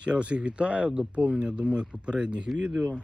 Ще раз всіх вітаю, доповнення до моїх попередніх відео.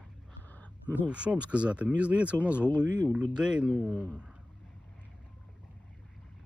Ну, що вам сказати, мені здається, у нас в голові у людей, ну.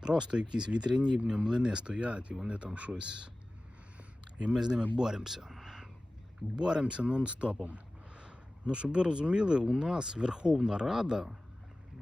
Просто якісь вітряні млини стоять і вони там щось. І ми з ними боремося. Боремося нон-стопом. Ну, щоб ви розуміли, у нас Верховна Рада,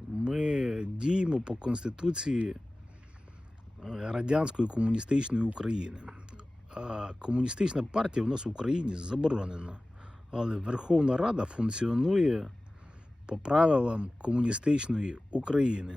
ми діємо по Конституції е, Радянської комуністичної України. А комуністична партія у нас в Україні заборонена. Але Верховна Рада функціонує по правилам комуністичної України.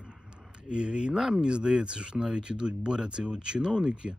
І війна, мені здається, що навіть ідуть борються от чиновники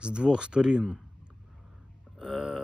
з двох сторін. Е,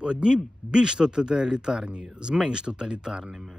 Одні більш тоталітарні, з менш тоталітарними.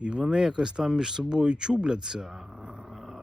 І вони якось там між собою чубляться.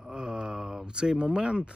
А в цей момент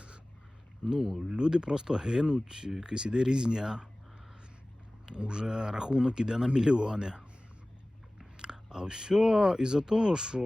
ну, люди просто гинуть, якась іде різня. Уже рахунок іде на мільйони. А все із-за того, що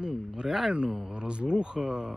ну, реально розруха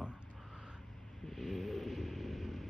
е,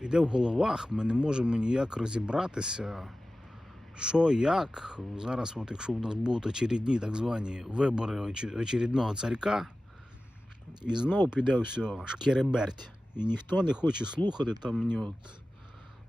йде в головах, ми не можемо ніяк розібратися, що, як. Зараз, от, якщо в нас будуть очередні так звані вибори очередного царька, і знову піде все шкереберть. І ніхто не хоче слухати. Там мені от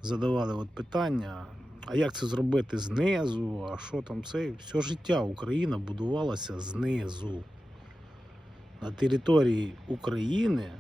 задавали от питання, а як це зробити знизу, а що там це? Все життя Україна будувалася знизу. На території України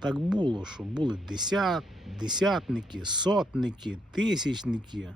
так було, що були десят, десятники, сотники, тисячники.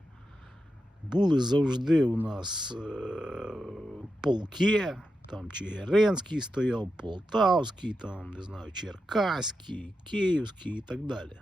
Були завжди у нас е, полки, там Чигиринський стояв, Полтавський, там, не знаю, Черкаський, Київський і так далі.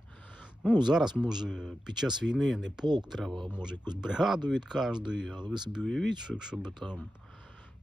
Ну, зараз, може, під час війни не полк треба, а може якусь бригаду від кожної, але ви собі уявіть, що якщо би там,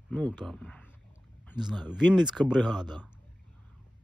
ну там, не знаю, Вінницька бригада.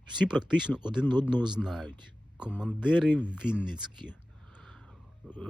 Всі практично один одного знають. Командири Вінницькі.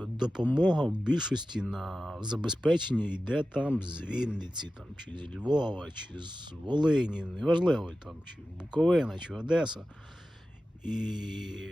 Допомога в більшості на забезпечення йде там з Вінниці, там, чи з Львова, чи з Волині, неважливо, там, чи Буковина, чи Одеса. І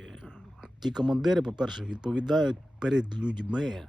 ті командири, по-перше, відповідають перед людьми,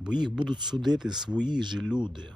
бо їх будуть судити свої ж люди.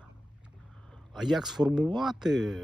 А як сформувати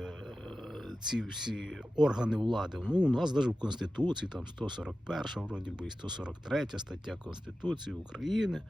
ці всі органи влади? Ну, у нас навіть в Конституції, там 141, вроді би, і 143 стаття Конституції України.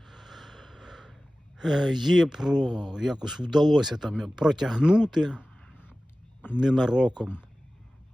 е, Є про якось вдалося там протягнути ненароком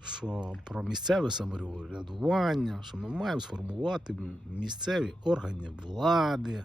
що про місцеве самоврядування, що ми маємо сформувати місцеві органи влади.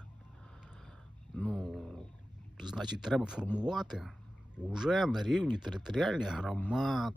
Ну, значить, треба формувати вже на рівні територіальних громад.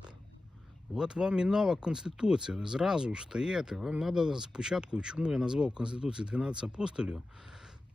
От вам і нова конституція. Ви зразу встаєте. Вам треба спочатку, чому я назвав Конституцію 12 апостолів.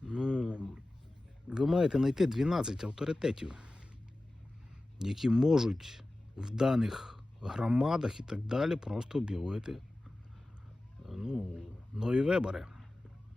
Ну, ви маєте знайти 12 авторитетів, які можуть в даних громадах і так далі просто об'явити ну, нові вибори.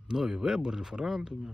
Нові вибори, референдуми.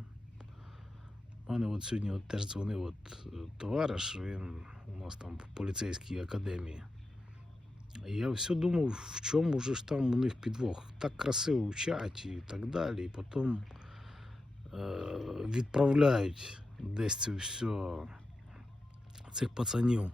У мене от сьогодні от теж дзвонив от е, товариш, він у нас там в поліцейській академії. Я все думав, в чому ж там у них підвох. Так красиво вчать і так далі. І потім е, відправляють десь це все цих пацанів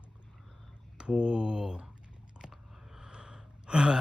по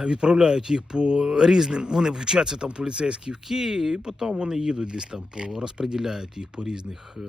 відправляють їх по різним, вони вчаться там поліцейські в Києві, і потім вони їдуть десь там, по, розподіляють їх по різних е,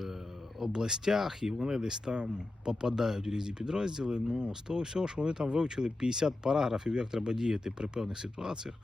областях, і вони десь там попадають в різні підрозділи. Ну, з того всього, що вони там вивчили 50 параграфів, як треба діяти при певних ситуаціях.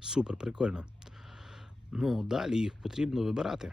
Супер, прикольно. Ну, далі їх потрібно вибирати.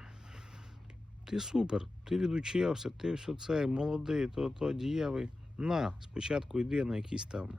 Ти супер, ти відучився, ти все це молодий, то, то дієвий. На, спочатку йди на якісь там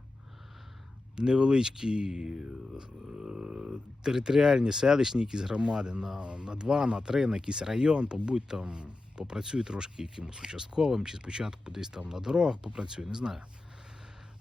невеличкі е, територіальні селищні якісь громади на, на два, на три, на якийсь район, побудь там, попрацюй трошки якимось участковим, чи спочатку десь там на дорогах попрацюй, не знаю.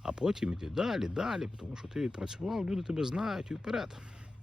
А потім іди далі, далі, тому що ти відпрацював, люди тебе знають і вперед.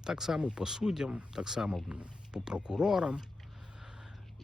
Так само по суддям, так само ну, по прокурорам.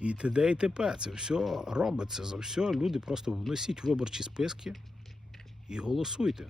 І т.д. і т.п. Це все робиться за все. Люди просто вносіть виборчі списки і голосуйте.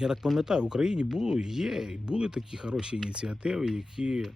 Я так пам'ятаю, в Україні було, є, і були такі хороші ініціативи, які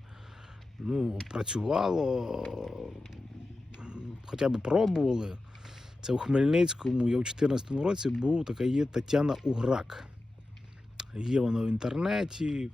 ну, працювало хоча б пробували. Це у Хмельницькому. Я у 2014 році був така є Тетяна Уграк. Є вона в інтернеті.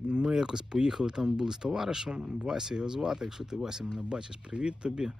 Ми якось поїхали там були з товаришем. Вася його звати. Якщо ти Вася мене бачиш, привіт тобі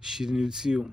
з Чернівців.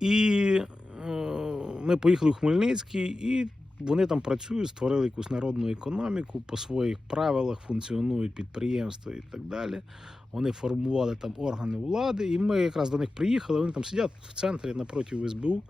І е, ми поїхали в Хмельницький, і вони там працюють, створили якусь народну економіку, по своїх правилах функціонують підприємства і так далі. Вони формували там органи влади, і ми якраз до них приїхали. Вони там сидять в центрі напроти СБУ.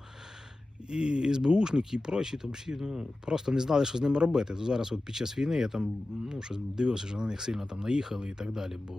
І СБУшники, і прочі, там всі ну, просто не знали, що з ними робити. То зараз, от під час війни, я там ну, щось дивився, що на них сильно там наїхали і так далі. Бо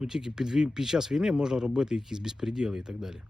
ну, тільки під, під час війни можна робити якісь безпреділи і так далі.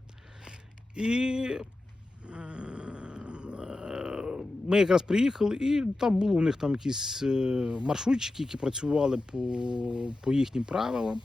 І ми якраз приїхали, і там було у них там якісь е, маршрутчики, які працювали по, по їхнім правилам.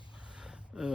Е,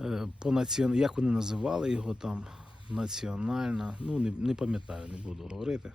е, По націон... Як вони називали його там? Національна, ну не, не пам'ятаю, не буду говорити.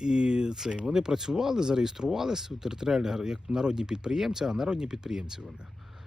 І це, вони працювали, зареєструвалися у територіальних як народні підприємці, а народні підприємці вони.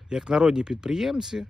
Як народні підприємці,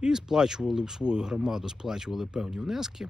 і сплачували в свою громаду, сплачували певні внески.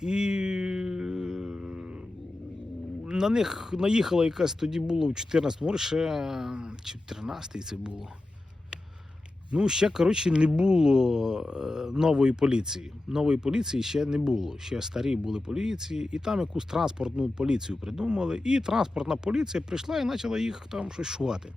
І на них наїхала якась тоді було в 14 му ще чи в 13 це було. Ну, ще, коротше, не було е, нової поліції. Нової поліції ще не було. Ще старі були поліції, і там якусь транспортну поліцію придумали. І транспортна поліція прийшла і почала їх там щось шувати.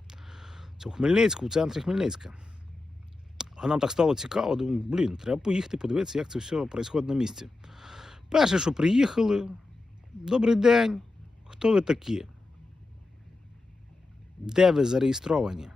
Це в Хмельницьку, в центрі Хмельницька. А нам так стало цікаво, думаю, блін, треба поїхати, подивитися, як це все відбувається на місці. Перше, що приїхали, добрий день, хто ви такі? Де ви зареєстровані?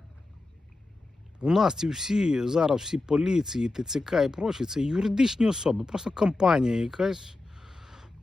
У нас ці всі зараз всі поліції, ТЦК і прочі, це юридичні особи, просто компанія якась.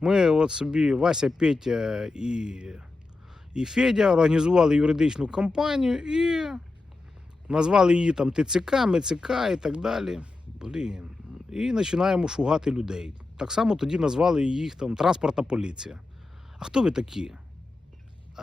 Ми от собі Вася, Петя і, і Федя організували юридичну компанію і назвали її там ТЦК, МЦК і так далі. Блін. І починаємо шугати людей. Так само тоді назвали їх там транспортна поліція. А хто ви такі?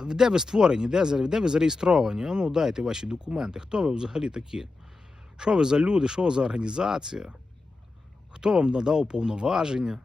Де ви створені? Де, де ви зареєстровані? А ну дайте ваші документи. Хто ви взагалі такі? Що ви за люди? Що ви за організація? Хто вам надав повноваження?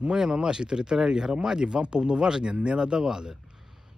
Ми на нашій територіальній громаді вам повноваження не надавали,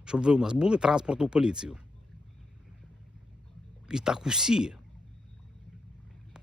щоб ви у нас були транспортну поліцію. І так усі.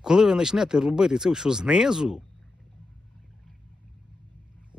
Коли ви почнете робити це все знизу,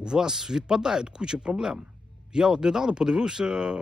у вас відпадають куча проблем. Я от недавно подивився,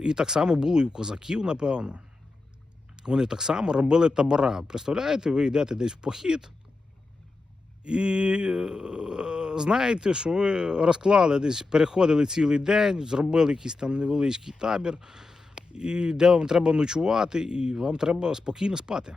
і так само було і у козаків, напевно. Вони так само робили табора. Представляєте, ви йдете десь в похід, і е, знаєте, що ви розклали десь, переходили цілий день, зробили якийсь там невеличкий табір, і де вам треба ночувати, і вам треба спокійно спати.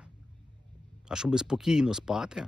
А щоб спокійно спати,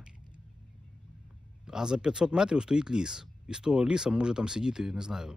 а за 500 метрів стоїть ліс. І з того лісу може там сидіти, не знаю,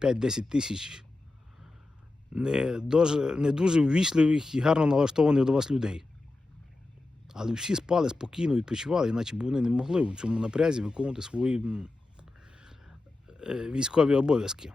5-10 тисяч не дуже, не дуже ввічливих і гарно налаштованих до вас людей. Але всі спали спокійно, відпочивали, іначе б вони не могли у цьому напрязі виконувати свої е, військові обов'язки.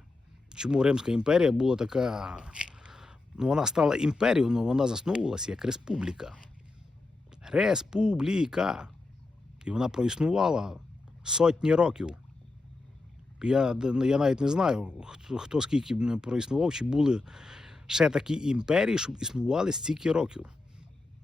Чому Римська імперія була така. Ну, вона стала імперією, але вона засновувалася як республіка. Республіка. І вона проіснувала сотні років. Я, я навіть не знаю, хто, хто скільки проіснував, чи були ще такі імперії, щоб існували стільки років.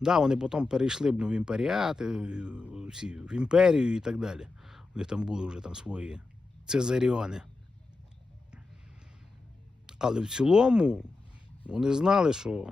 Да, вони потім перейшли б ну, в імперіати, в- імперію і так далі. У них там були вже там свої цезаріони. Але в цілому вони знали, що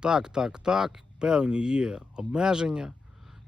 так, так, так, певні є обмеження,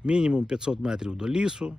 мінімум 500 метрів до лісу,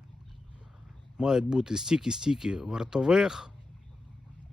мають бути стільки-стільки вартових.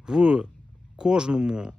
В кожному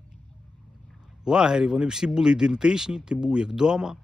лагері вони всі були ідентичні, ти був як вдома.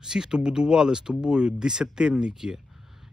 Всі, хто будували з тобою десятинники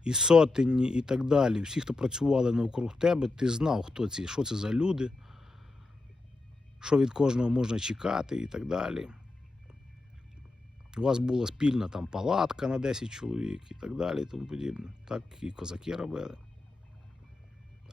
і сотенні, і так далі, всі, хто працювали навкруг тебе, ти знав, хто ці, що це за люди, що від кожного можна чекати і так далі. У вас була спільна там палатка на 10 чоловік і так далі, і тому подібне. Так і козаки робили.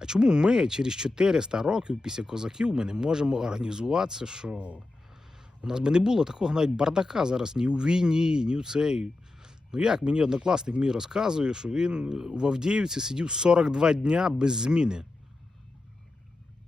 А чому ми через 400 років після козаків ми не можемо організуватися, що у нас би не було такого навіть бардака зараз ні у війні, ні у цей. Ну як мені однокласник мій розказує, що він в Авдіївці сидів 42 дня без зміни.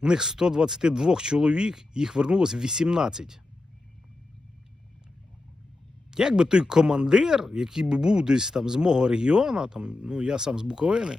У них 122 чоловік, їх вернулось 18. Як би той командир, який би був десь там з мого регіону, там, ну я сам з Буковини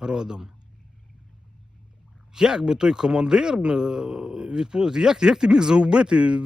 родом. Як би той командир е, як, як ти міг загубити?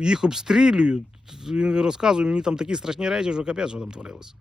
Їх обстрілюють. Він розказує мені там такі страшні речі, що капець, що там творилося.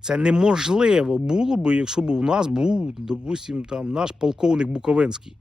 Це неможливо було би, якщо б у нас був, допустим, там наш полковник Буковинський.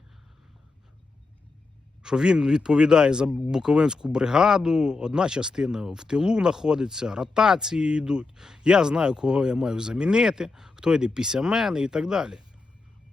Що він відповідає за Буковинську бригаду, одна частина в тилу знаходиться, ротації йдуть. Я знаю, кого я маю замінити, хто йде після мене і так далі.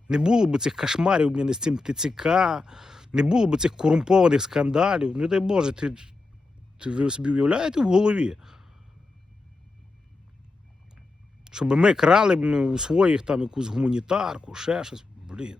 Не було б цих кошмарів блін, з цим ТЦК, не було б цих корумпованих скандалів. Не дай Боже, ти, ти ви собі уявляєте в голові? Щоб ми крали ну, у своїх там якусь гуманітарку, ще щось. Блін.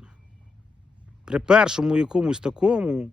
При першому якомусь такому.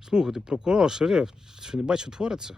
Слухайте, прокурор, шериф, що не бачу, твориться?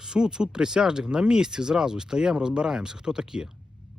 Суд, суд присяжних на місці зразу стаємо, розбираємося, хто такі.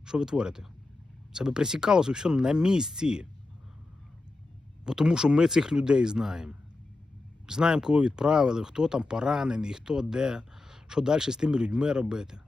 Що ви творите? Це би присікалося все на місці. Бо тому що ми цих людей знаємо. Знаємо, кого відправили, хто там поранений, хто де, що далі з тими людьми робити.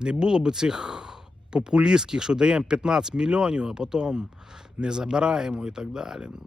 Не було б цих популістських, що даємо 15 мільйонів, а потім не забираємо і так далі. Ну,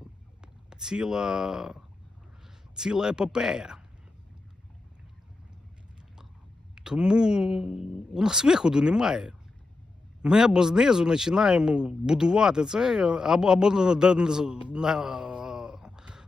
ціла, ціла епопея. Тому у нас виходу немає. Ми або знизу починаємо будувати це, або, або на, на, на,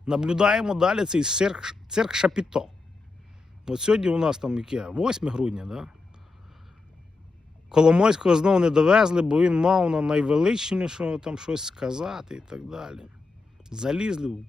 наблюдаємо далі цей цирк, цирк Шапіто. От сьогодні у нас там яке? 8 грудня, да? Коломойського знову не довезли, бо він мав на найвеличнішого там щось сказати і так далі. Залізли в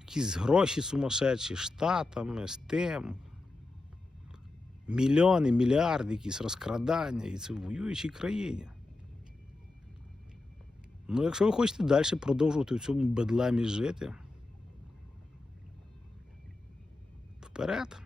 якісь гроші сумасшедші, штатами, з тим. Мільйони, мільярди, якісь розкрадання, і це в воюючій країні. Ну, якщо ви хочете далі продовжувати в цьому бедламі жити, вперед.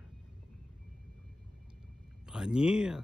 А ні.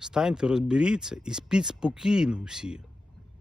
Станьте, розберіться і спіть спокійно всі.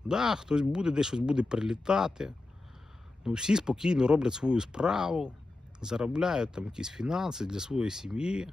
Да, хтось буде, десь щось буде прилітати. Ну, всі спокійно роблять свою справу, заробляють там якісь фінанси для своєї сім'ї.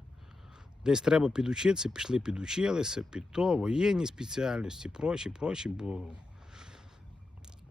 Десь треба підучитися, пішли підучилися, під то, воєнні спеціальності, прочі, прочі, бо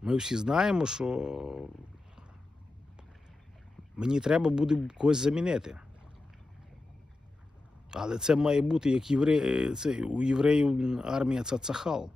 ми всі знаємо, що мені треба буде когось замінити. Але це має бути як євре... це, у євреїв армія Цацахал.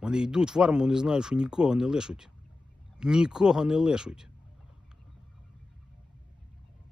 Вони йдуть в армію, вони знають, що нікого не лишуть. Нікого не лишуть.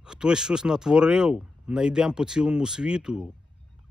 Хтось щось натворив, найдемо по цілому світу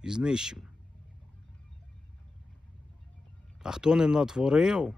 і знищимо. А хто не натворив,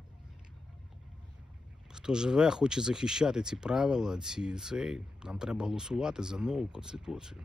хто живе, хоче захищати ці правила, ці, цей, нам треба голосувати за нову конституцію.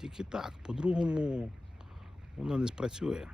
Тільки так, по-другому воно не спрацює.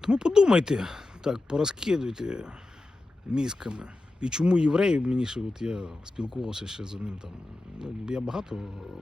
Тому подумайте, так, порозкидуйте мізками. І чому євреї, мені ще от я спілкувався ще з ним там. Ну, я багато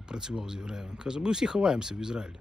працював з євреєм. Каже, ми всі ховаємося в Ізраїлі.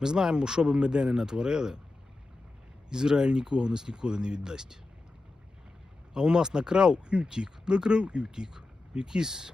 Ми знаємо, що би ми де не натворили, Ізраїль нікого нас ніколи не віддасть. А у нас накрав і втік, накрав і втік. Якісь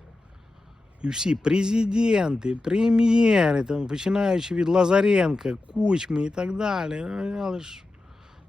і всі президенти, прем'єри, там, починаючи від Лазаренка, Кучми і так далі. Ну, Але ж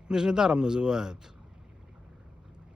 вони ж недаром називають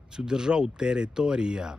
цю державу територія.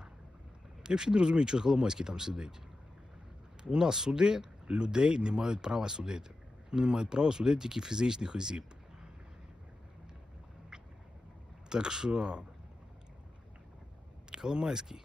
Я взагалі не розумію, що Коломойський там сидить. У нас суди людей не мають права судити. Вони мають право судити тільки фізичних осіб. Так що. Коломайський.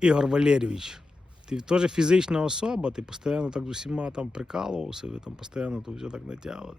Ігор Валерійович, ти теж фізична особа, ти постійно так з усіма там прикалувався, ви там постійно то все так натягували.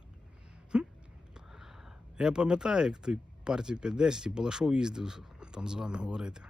Я пам'ятаю, як ти партію 5-10 і Балашов їздив там з вами говорити.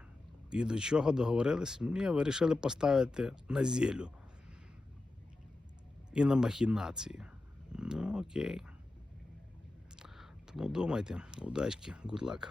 І до чого договорились? Ні, вирішили поставити на зелю. І на махінації. Ну, окей. Тому думайте, удачки, good luck.